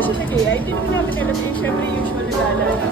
Sige, ay hindi naman namin alam eh, syempre usual na gala.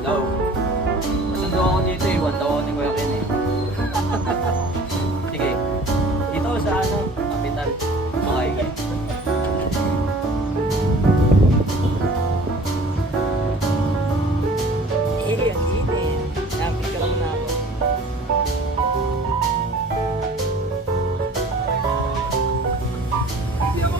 Hello. Masundo ako dito eh. Ako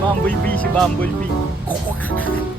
Bumblebee si Bumblebee.